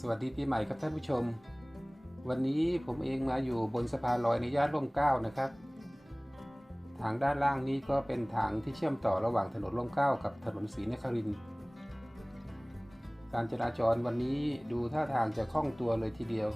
สวัสดีปีใหม่ครับท่านผู้ชม วันนี้ผมเองมาอยู่บนสะพานลอยในย่านร่มเก้านะครับ ทางด้านล่างนี้ก็เป็นทางที่เชื่อมต่อระหว่างถนนร่มเก้ากับถนนศรีนครินทร์การจราจรวันนี้ดูท่าทางจะคล่องตัวเลยทีเดียว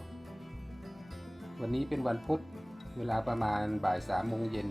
วันนี้เป็นวันพุธเวลาประมาณบ่ายสามโมงเย็น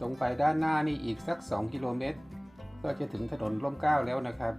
ตรงไปด้านหน้านี่อีกสัก 2 กิโลเมตร ก็จะถึงถนนร่มเก้าแล้วนะครับ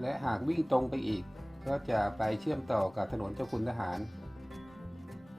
และหากวิ่งตรงไปอีก ก็จะไปเชื่อมต่อกับถนนเจ้าคุณทหาร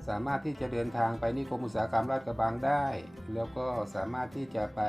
สามารถที่จะเดินทางไปนิคมอุตสาหกรรมลาดกระบังได้ แล้วก็สามารถที่จะไป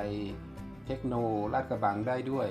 เทคโนลาดกระบังได้ด้วย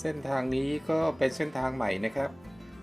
เส้นทางนี้ก็เป็นเส้นทางใหม่นะครับ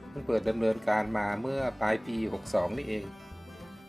เพิ่งเปิดดำเนินการมาเมื่อปลายปี 62 นี่เอง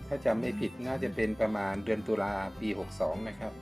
ถ้าจำไม่ผิดน่าจะเป็นประมาณเดือนตุลาปี 62 นะครับ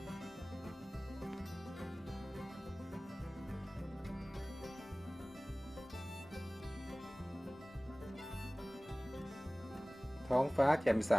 ท้องฟ้าแจ่มใส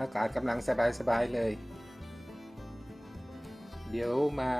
อากาศกำลังสบายๆเลย เดี๋ยวมา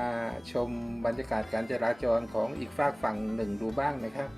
ชมบรรยากาศการจราจรของอีกฝากฝั่งหนึ่งดูบ้างนะครับ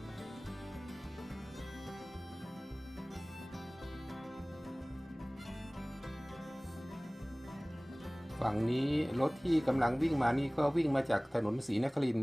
ฝั่งนี้รถที่กำลังวิ่งมานี่ก็วิ่งมาจากถนนศรีนคริน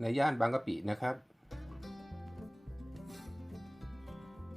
ในย่านบางกะปินะครับ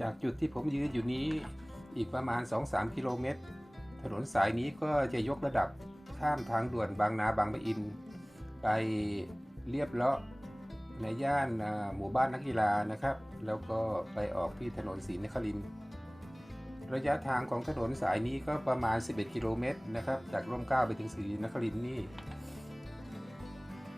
จากจุดที่ผมยืนอยู่นี้ อีกประมาณ 2-3 กิโลเมตร ถนนสายนี้ก็จะยกระดับข้ามทางด่วนบางนาบางปะอิน ไปเรียบเลาะในย่านหมู่บ้านนักกีฬานะครับ แล้วก็ไปออกที่ถนนศรีนครินระยะทางของถนนสายนี้ก็ประมาณ 11 กิโลเมตรนะครับ จากร่มเก้าไปถึงศรีนครินนี่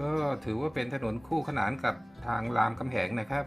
ก็ถือว่าเป็นถนนคู่ขนานกับทางรามคำแหงนะครับ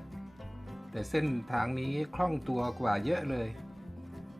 แต่เส้นทางนี้คล่องตัวกว่าเยอะเลย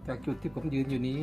จากจุดที่ผมยืนอยู่นี้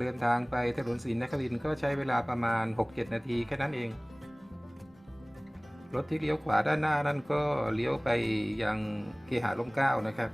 เดินทางไปถนนศรีนครินก็ใช้เวลาประมาณ 6-7 นาทีแค่นั้นเอง รถที่เลี้ยวขวาด้านหน้านั่นก็เลี้ยวไปยังเคหะร่มเก้านะครับ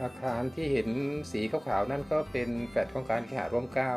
อาคารที่เห็นสีขาวๆนั่นก็เป็นแฟลตของการเคหะร่มเก้า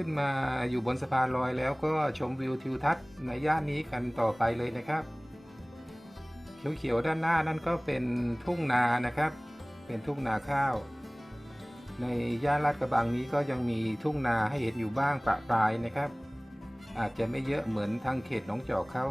ขึ้นมาอยู่บนสะพานลอยแล้วก็ชมวิวทิวทัศน์ในย่านนี้กันต่อไปเลยนะครับ เขียวๆด้านหน้านั่นก็เป็นทุ่งนานะครับ เป็นทุ่งนาข้าว ในย่านลาดกระบังนี้ก็ยังมีทุ่งนาให้เห็นอยู่บ้างประปรายนะครับ อาจจะไม่เยอะเหมือนทางเขตหนองจอกเขา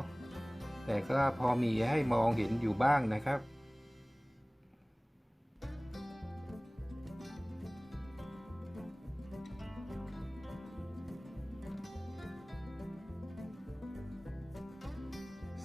แต่ก็พอมีให้มองเห็นอยู่บ้างนะครับ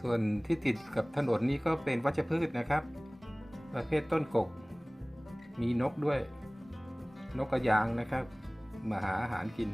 ส่วนที่ติดกับถนนนี้ก็เป็นวัชพืชนะครับ ประเภทต้นกก มีนกด้วย นกกระยางนะครับ มาหาอาหารกิน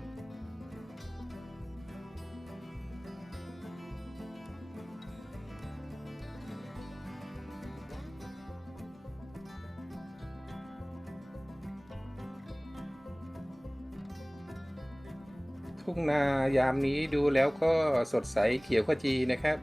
ทุ่งนายามนี้ดูแล้วก็สดใสเขียวขจีนะครับ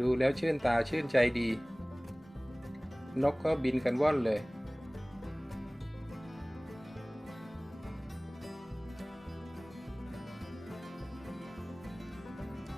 ดูแล้วชื่นตาชื่นใจดี นกก็บินกันว่อนเลย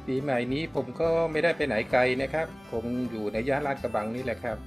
ปีใหม่นี้ผมก็ไม่ได้ไปไหนไกลนะครับ ผมอยู่ในย่านลาดกระบังนี่แหละครับ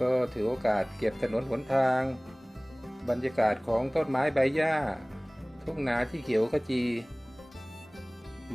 ก็ถือโอกาสเก็บถนนหนทาง บรรยากาศของต้นไม้ใบหญ้า ทุ่งนาที่เขียวขจี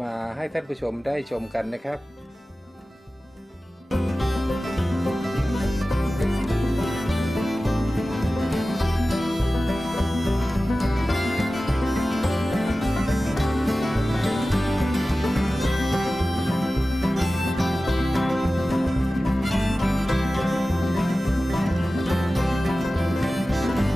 มาให้ท่านผู้ชมได้ชมกันนะครับ